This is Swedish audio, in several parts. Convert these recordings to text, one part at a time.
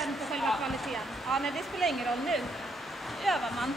andra sen på själva kvaliteten? Ja, nej det spelar ingen roll. Nu övar man.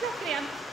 Definitely. I'm